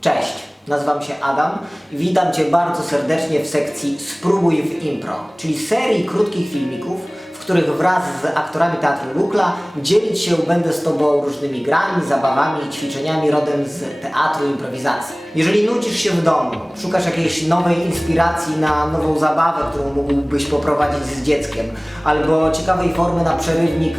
Cześć, nazywam się Adam i witam Cię bardzo serdecznie w sekcji Spróbuj w Impro, czyli serii krótkich filmików, w których wraz z aktorami Teatru Lukla dzielić się będę z Tobą różnymi grami, zabawami i ćwiczeniami rodem z teatru improwizacji. Jeżeli nudzisz się w domu, szukasz jakiejś nowej inspiracji na nową zabawę, którą mógłbyś poprowadzić z dzieckiem, albo ciekawej formy na przerywnik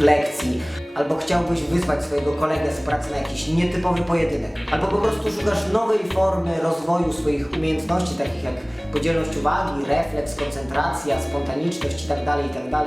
lekcji, Albo chciałbyś wyzwać swojego kolegę z pracy na jakiś nietypowy pojedynek. Albo po prostu szukasz nowej formy rozwoju swoich umiejętności, takich jak podzielność uwagi, refleks, koncentracja, spontaniczność itd., itd.,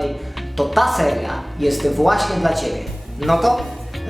to ta seria jest właśnie dla Ciebie. No to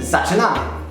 zaczynamy!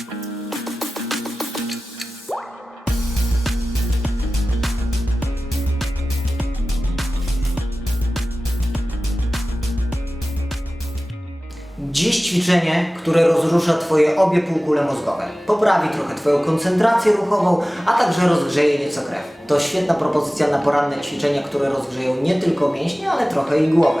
Dziś ćwiczenie, które rozrusza Twoje obie półkule mózgowe. Poprawi trochę Twoją koncentrację ruchową, a także rozgrzeje nieco krew. To świetna propozycja na poranne ćwiczenia, które rozgrzeją nie tylko mięśnie, ale trochę i głowę.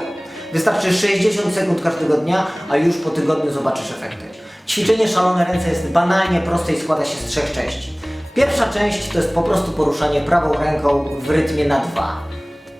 Wystarczy 60 sekund każdego dnia, a już po tygodniu zobaczysz efekty. Ćwiczenie szalone ręce jest banalnie proste i składa się z trzech części. Pierwsza część to jest po prostu poruszanie prawą ręką w rytmie na dwa.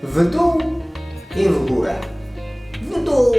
W dół i w górę. W dół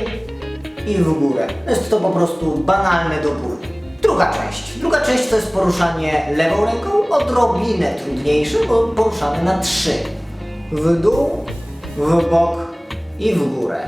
i w górę. Jest to po prostu banalne do bólu. Druga część. Druga część to jest poruszanie lewą ręką, odrobinę trudniejsze, bo poruszane na trzy. W dół, w bok i w górę.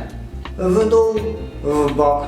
W dół, w bok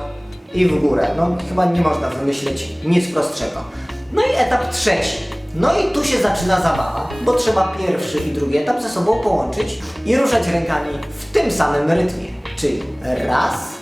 i w górę. No chyba nie można wymyślić nic prostszego. No i etap trzeci. No i tu się zaczyna zabawa, bo trzeba pierwszy i drugi etap ze sobą połączyć i ruszać rękami w tym samym rytmie. Czyli raz,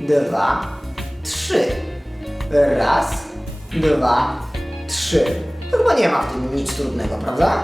dwa, trzy. Raz, dwa, trzy. To chyba nie ma w tym nic trudnego, prawda?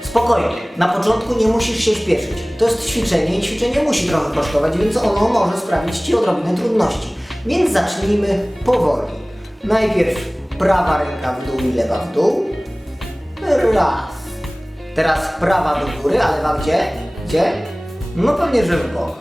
Spokojnie, na początku nie musisz się śpieszyć. To jest ćwiczenie i ćwiczenie musi trochę kosztować, więc ono może sprawić Ci odrobinę trudności. Więc zacznijmy powoli. Najpierw prawa ręka w dół i lewa w dół. Raz. Teraz prawa do góry, a lewa gdzie? Gdzie? No pewnie, że w bok.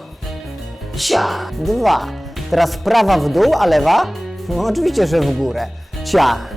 Ciach. Dwa. Teraz prawa w dół, a lewa? No oczywiście, że w górę. Ciach.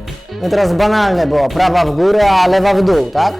No teraz banalne było. Prawa w górę, a lewa w dół, tak?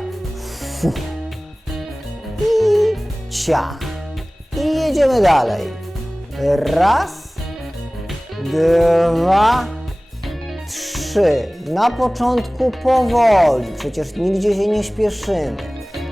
Fu. I ciach. I jedziemy dalej. Raz, dwa, trzy. Na początku powoli, przecież nigdzie się nie śpieszymy.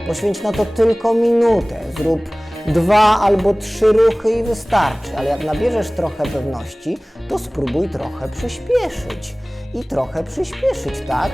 Poświęć na to tylko minutę. Zrób dwa albo trzy ruchy i wystarczy. Ale jak nabierzesz trochę pewności, to spróbuj trochę przyspieszyć. I trochę przyspieszyć, tak?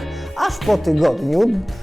Aż po tygodniu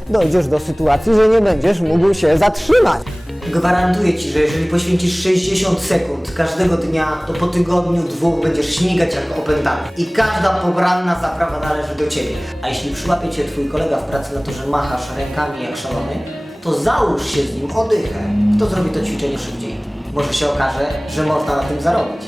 dojdziesz do sytuacji, że nie będziesz mógł się zatrzymać. Gwarantuję Ci, że jeżeli poświęcisz 60 sekund każdego dnia, to po tygodniu, dwóch będziesz śmigać jak opętany. I każda pobranna zaprawa należy do Ciebie. A jeśli przyłapie Cię Twój kolega w pracy na to, że machasz rękami jak szalony, to załóż się z nim odychę. Kto zrobi to ćwiczenie szybciej? Może się okaże, że można na tym zarobić.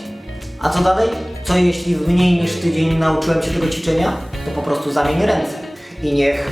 A co dalej? Co jeśli w mniej niż tydzień nauczyłem Cię tego ćwiczenia? To po prostu zamień ręce. I niech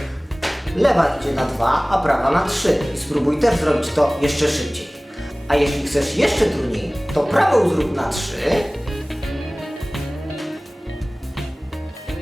lewa idzie na dwa, a prawa na trzy. I spróbuj też zrobić to jeszcze szybciej. A jeśli chcesz jeszcze trudniej, to prawą zrób na trzy,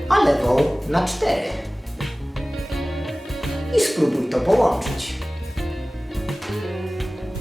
a lewą na cztery. I spróbuj to połączyć.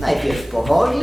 Najpierw powoli,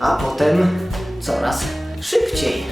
a potem coraz szybciej.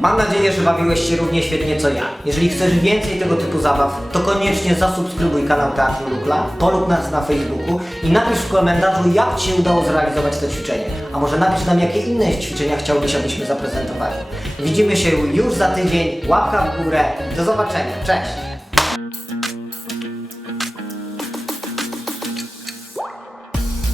Mam nadzieję, że bawiłeś się równie świetnie co ja. Jeżeli chcesz więcej tego typu zabaw, to koniecznie zasubskrybuj kanał Teatru Lukla, polub nas na Facebooku i napisz w komentarzu, jak Ci się udało zrealizować to ćwiczenie. A może napisz nam, jakie inne ćwiczenia chciałbyś, abyśmy zaprezentowali. Widzimy się już za tydzień. Łapka w górę. Do zobaczenia. Cześć!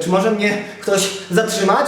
Czy może mnie ktoś zatrzymać?